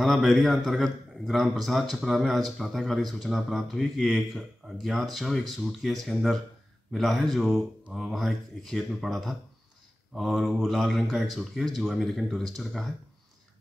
बैरिया अंतर्गत ग्राम प्रसाद छपरा में आज प्रातःकालीन सूचना प्राप्त हुई कि एक अज्ञात शव एक सूटकेस के अंदर मिला है जो वहाँ एक खेत में पड़ा था। और वो लाल रंग का एक सूटकेस जो अमेरिकन टूरिस्टर का है।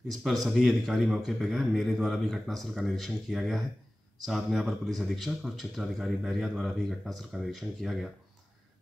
इस पर सभी अधिकारी मौके पर गए। मेरे द्वारा भी घटनास्थल का निरीक्षण किया गया है। साथ में यहाँ पर पुलिस अधीक्षक और क्षेत्राधिकारी बैरिया द्वारा भी घटनास्थल का निरीक्षण किया गया।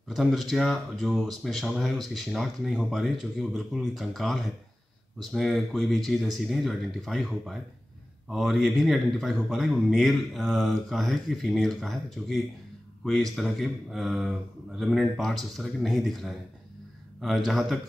प्रथम दृष्टिया जो उसमें शव है, उसकी शिनाख्त नहीं हो पा रही, क्योंकि वो बिल्कुल कंकाल है। उसमें कोई भी चीज़ ऐसी नहीं जो आइडेंटिफाई हो पाए। और ये भी नहीं आइडेंटिफाई हो पा रहा है कि मेल का है कि फीमेल का है क्योंकि कोई इस तरह के रेमिनेंट पार्ट्स उस तरह के नहीं दिख रहे हैं। जहाँ तक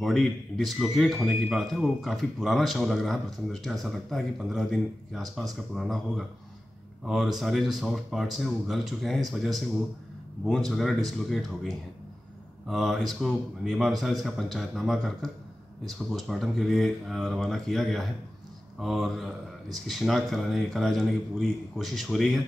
बॉडी डिसलोकेट होने की बात है, वो काफ़ी पुराना शव लग रहा है, प्रथम दृष्टि ऐसा लगता है कि पंद्रह दिन के आसपास का पुराना होगा। और सारे जो सॉफ्ट पार्ट्स हैं, वो गल चुके हैं, इस वजह से वो बोन्स वगैरह डिसलोकेट हो गई हैं। इसको नियमानुसार इसका पंचायतनामा कर कर इसको पोस्टमार्टम के लिए रवाना किया गया है और इसकी शिनाख्त कराने, कराए जाने की पूरी कोशिश हो रही है।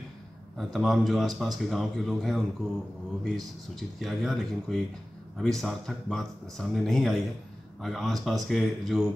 तमाम जो आसपास के गाँव के लोग हैं, उनको वो भी सूचित किया गया, लेकिन कोई अभी सार्थक बात सामने नहीं आई है। अगर आसपास के जो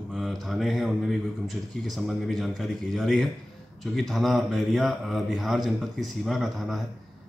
थाने हैं, उनमें भी गुमशुदगी के संबंध में भी जानकारी की जा रही है चूँकि थाना बैरिया बिहार जनपद की सीमा का थाना है।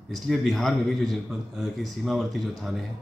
इसलिए बिहार में भी जो जनपद की सीमावर्ती जो थाने हैं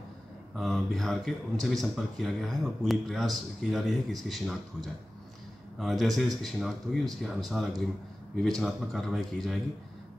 बिहार के, उनसे भी संपर्क किया गया है और पूरी प्रयास की जा रही है कि इसकी शिनाख्त हो जाए। जैसे इसकी शिनाख्त होगी, उसके अनुसार अग्रिम विवेचनात्मक कार्रवाई की जाएगी।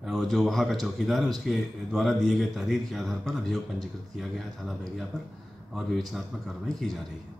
और जो वहाँ का चौकीदार है, उसके द्वारा दिए गए तहरीर के आधार पर अभियोग पंजीकृत किया गया है थाना बैरिया पर और विवेचनात्मक कार्रवाई की जा रही है।